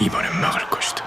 이번엔 막을 것이다.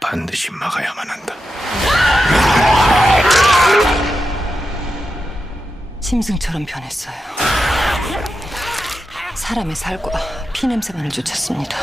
반드시 막아야만 한다. 짐승처럼 변했어요. 사람의 살과 피 냄새만을 쫓았습니다.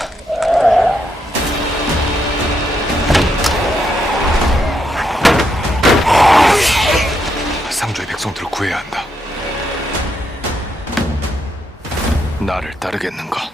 상조의 백성들을 구해야 한다. 나를 따르겠는가?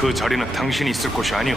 그 자리는 당신이 있을 곳이 아니오.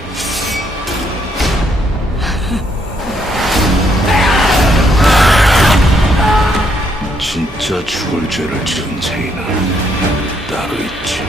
진짜 죽을 죄를 지은 죄인은 따로 있지.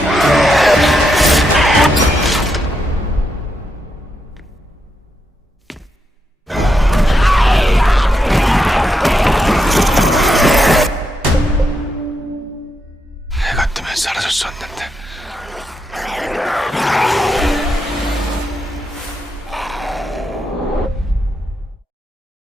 해가 뜨면 사라졌었는데.